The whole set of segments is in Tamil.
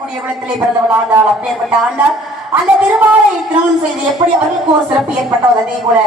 இருக்கக்கூடிய குலத்திலே பிறந்தவள் ஆண்டாள் அப்பேற்பட்ட ஆண்டாள். அந்த திருமாலை திருமணம் செய்து எப்படி அவர்களுக்கு ஒரு சிறப்பு ஏற்பட்டது அதே போல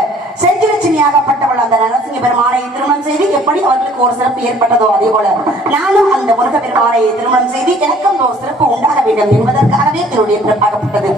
செஞ்சிருச்சினியாகப்பட்டவள் அந்த நரசிங்க பெருமானை திருமணம் செய்து எப்படி அவர்களுக்கு ஒரு சிறப்பு ஏற்பட்டதோ அதே போல நானும் அந்த முருக பெருமானை திருமணம் செய்து எனக்கும் ஒரு சிறப்பு உண்டாக வேண்டும் என்பதற்காகவே என்னுடைய பிறப்பாகப்பட்டது.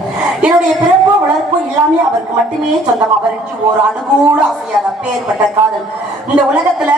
என்னுடைய பிறப்பு வளர்ப்பு எல்லாமே அவருக்கு மட்டுமே சொந்தம். அவருக்கு ஒரு அணுகூட அசையாத அப்பேற்பட்ட காதல். இந்த உலகத்துல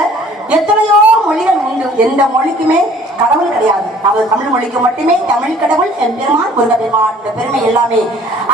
எத்தனையோ மொழிகள் உண்டு. எந்த மொழிக்குமே கடவுள் கிடையாது. அவர் தமிழ் மொழிக்கு மட்டுமே தமிழ் கடவுள் என் பெருமான் முருக பெருமான் இந்த பெருமை எல்லாமே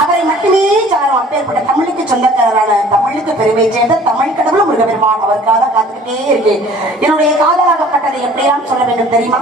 அவரை மட்டுமே சாரும் அப்பேற்பட்ட தமிழுக்கு சொந்தக்காரரான தமிழுக்கு பெருமை சேர்ந்த தமிழ் கடவுள் முருக பெருமான் அவருக்காக காத்துக்கிட்டே இருக்கேன். என்னுடைய காதலாகப்பட்டதை எப்படியெல்லாம் சொல்ல வேண்டும் தெரியுமா?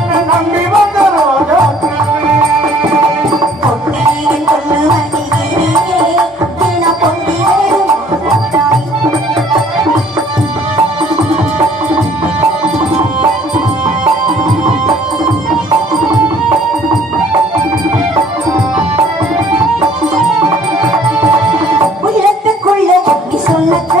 Oh,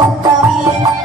கையில் வந்த பூந்தோட்டமே